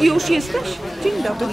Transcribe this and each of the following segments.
Już jesteś? Dzień dobry.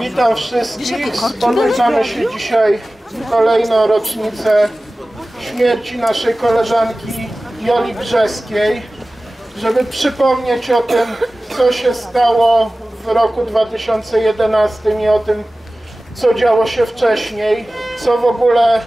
Witam wszystkich. Spotykamy się dzisiaj w kolejną rocznicę śmierci naszej koleżanki Joli Brzeskiej, żeby przypomnieć o tym, co się stało w roku 2011 i o tym, co działo się wcześniej, co w ogóle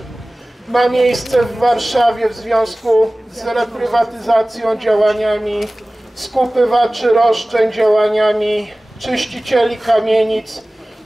ma miejsce w Warszawie w związku z reprywatyzacją, działaniami skupywaczy roszczeń, działaniami czyścicieli kamienic,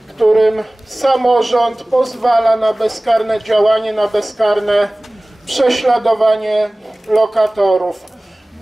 którym samorząd pozwala na bezkarne działanie, na bezkarne prześladowanie lokatorów.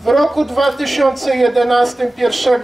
W roku 2011, 1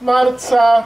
marca,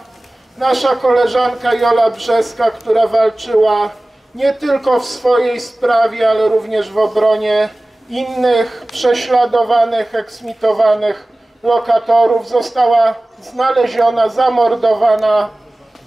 nasza koleżanka Jola Brzeska, która walczyła nie tylko w swojej sprawie, ale również w obronie innych prześladowanych, eksmitowanych lokatorów, została znaleziona, zamordowana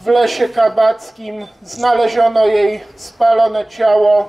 w lesie kabackim. Znaleziono jej spalone ciało.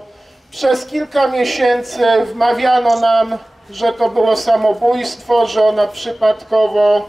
Przez kilka miesięcy wmawiano nam, że to było samobójstwo, że ona przypadkowo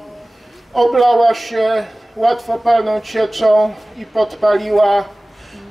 oblała się łatwopalną cieczą i podpaliła.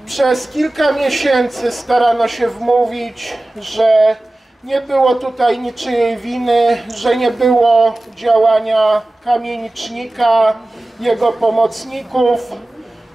Przez kilka miesięcy starano się wmówić, że nie było tutaj niczyjej winy, że nie było działania kamienicznika, jego pomocników.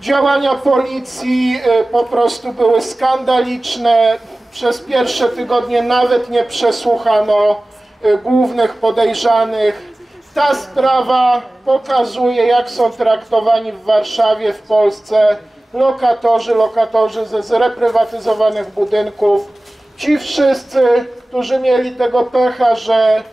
Działania policji y, po prostu były skandaliczne. Przez pierwsze tygodnie nawet nie przesłuchano y, głównych podejrzanych. Ta sprawa pokazuje, jak są traktowani w Warszawie, w Polsce lokatorzy, lokatorzy ze zreprywatyzowanych budynków. Ci wszyscy, którzy mieli tego pecha, że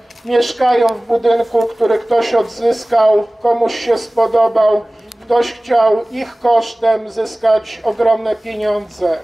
mieszkają w budynku, który ktoś odzyskał, komuś się spodobał, ktoś chciał ich kosztem zyskać ogromne pieniądze.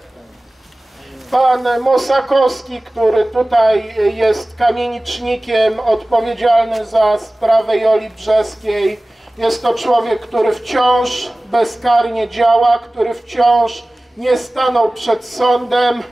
Pan Mosakowski, który tutaj jest kamienicznikiem odpowiedzialny za sprawę Joli Brzeskiej, jest to człowiek, który wciąż bezkarnie działa, który wciąż nie stanął przed sądem.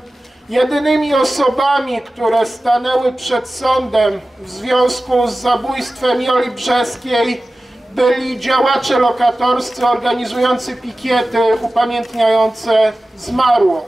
Jedynymi osobami, które stanęły przed sądem w związku z zabójstwem Joli Brzeskiej byli działacze lokatorscy organizujący pikiety upamiętniające zmarłą.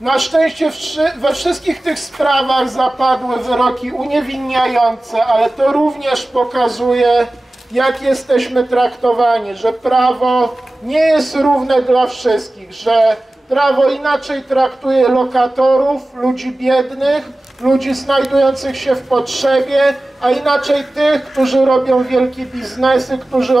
Na szczęście we wszystkich tych sprawach zapadły wyroki uniewinniające, ale to również pokazuje, jak jesteśmy traktowani, że prawo nie jest równe dla wszystkich, że prawo inaczej traktuje lokatorów, ludzi biednych, ludzi znajdujących się w potrzebie, a inaczej tych, którzy robią wielkie biznesy, którzy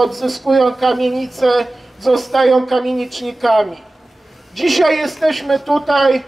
odzyskują kamienice, zostają kamienicznikami. Dzisiaj jesteśmy tutaj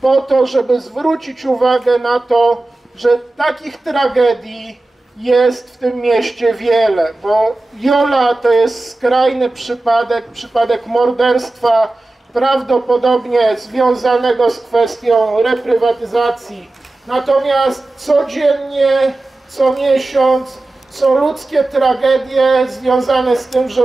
po to, żeby zwrócić uwagę na to, że takich tragedii jest w tym mieście wiele, bo Jola to jest skrajny przypadek, przypadek morderstwa, prawdopodobnie związanego z kwestią reprywatyzacji. Natomiast codziennie, co miesiąc są ludzkie tragedie związane z tym, że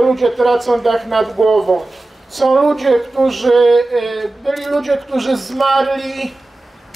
ludzie tracą dach nad głową. Są ludzie, którzy, y, byli ludzie, którzy zmarli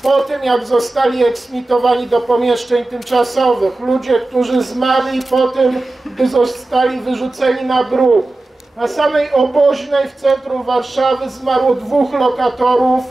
po tym, jak zostali eksmitowani do pomieszczeń tymczasowych. Ludzie, którzy zmarli po tym, gdy zostali wyrzuceni na bruk. Na samej Oboźnej w centrum Warszawy zmarło dwóch lokatorów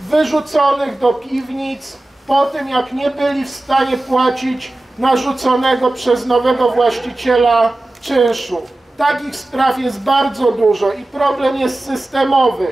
wyrzuconych do piwnic po tym, jak nie byli w stanie płacić narzuconego przez nowego właściciela czynszu. Takich spraw jest bardzo dużo i problem jest systemowy.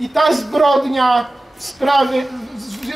I ta zbrodnia w sprawie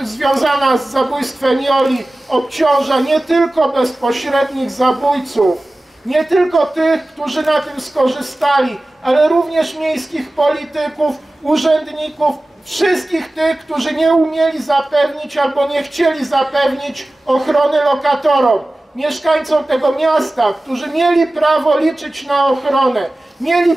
związana z zabójstwem Joli obciąża nie tylko bezpośrednich zabójców, nie tylko tych, którzy na tym skorzystali, ale również miejskich polityków, urzędników, wszystkich tych, którzy nie umieli zapewnić albo nie chcieli zapewnić ochrony lokatorom, mieszkańcom tego miasta, którzy mieli prawo liczyć na ochronę, mieli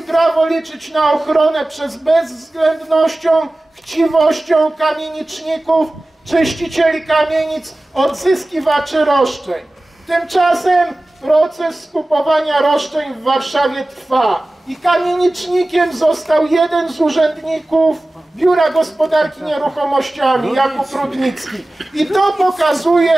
prawo liczyć na ochronę przez bezwzględnością, chciwością kamieniczników, czyścicieli kamienic, odzyskiwaczy roszczeń. Tymczasem proces skupowania roszczeń w Warszawie trwa i kamienicznikiem został jeden z urzędników Biura Gospodarki Nieruchomościami, Jakub Rudnicki. I to pokazuje,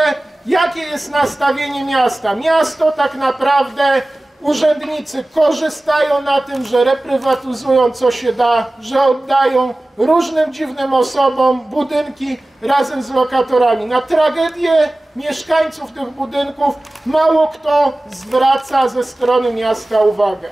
jakie jest nastawienie miasta. Miasto tak naprawdę urzędnicy korzystają na tym, że reprywatyzują co się da, że oddają różnym dziwnym osobom budynki razem z lokatorami. Na tragedię mieszkańców tych budynków mało kto zwraca ze strony miasta uwagę.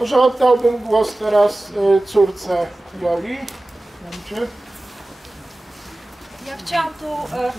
Może oddałbym głos teraz y, córce Joli. Ja chciałam tu e,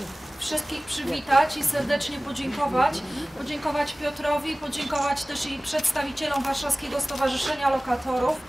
wszystkich przywitać i serdecznie podziękować. Podziękować Piotrowi, podziękować też i przedstawicielom Warszawskiego Stowarzyszenia Lokatorów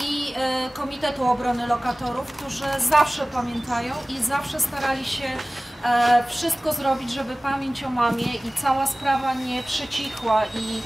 i e, Komitetu Obrony Lokatorów, którzy zawsze pamiętają i zawsze starali się e, wszystko zrobić, żeby pamięć o mamie i cała sprawa nie przycichła i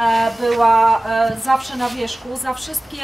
e, była zawsze na wierzchu. Za wszystkie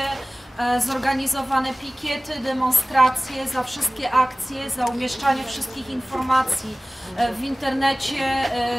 zorganizowane pikiety, demonstracje, za wszystkie akcje, za umieszczanie wszystkich informacji e, w internecie, e,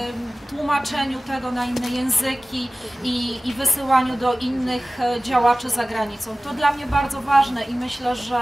tłumaczeniu tego na inne języki i, i wysyłaniu do innych e, działaczy za granicą. To dla mnie bardzo ważne i myślę, że,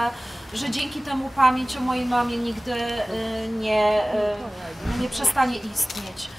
że dzięki temu pamięć o mojej mamie nigdy e, nie, e, nie przestanie istnieć.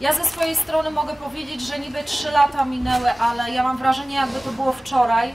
Ja ze swojej strony mogę powiedzieć, że niby 3 lata minęły, ale ja mam wrażenie, jakby to było wczoraj.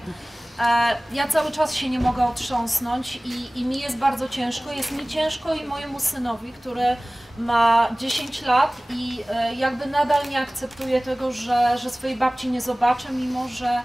E, Ja cały czas się nie mogę otrząsnąć i, i mi jest bardzo ciężko. Jest mi ciężko i mojemu synowi, który ma 10 lat i e, jakby nadal nie akceptuje tego, że, że swojej babci nie zobaczę, mimo że,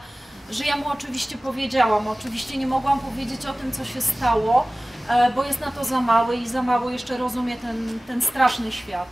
że ja mu oczywiście powiedziałam. Oczywiście nie mogłam powiedzieć o tym, co się stało, e, bo jest na to za mały i za mało jeszcze rozumie ten, ten straszny świat.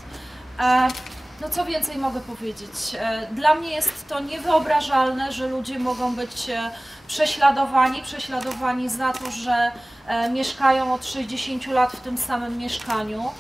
No co więcej mogę powiedzieć? E, Dla mnie jest to niewyobrażalne, że ludzie mogą być e, prześladowani, prześladowani za to, że e, mieszkają od 60 lat w tym samym mieszkaniu,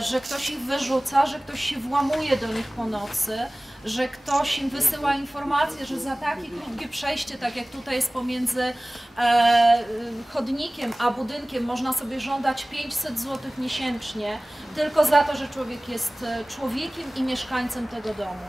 że ktoś ich wyrzuca, że ktoś się włamuje do nich po nocy, że ktoś im wysyła informacje, że za takie krótkie przejście, tak jak tutaj jest pomiędzy e, chodnikiem a budynkiem, można sobie żądać 500 zł miesięcznie, tylko za to, że człowiek jest e, człowiekiem i mieszkańcem tego domu.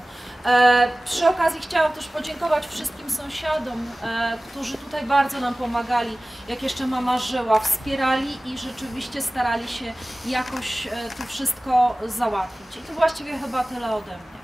E, przy okazji chciałam też podziękować wszystkim sąsiadom, e, którzy tutaj bardzo nam pomagali, jak jeszcze mama żyła, wspierali i rzeczywiście starali się jakoś e, to wszystko załatwić. I to właściwie chyba tyle ode mnie.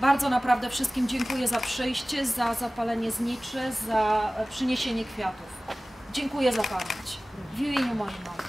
Bardzo naprawdę wszystkim dziękuję za przyjście, za zapalenie zniczy, za przyniesienie kwiatów. Dziękuję za pamięć. W imieniu mojej mamy.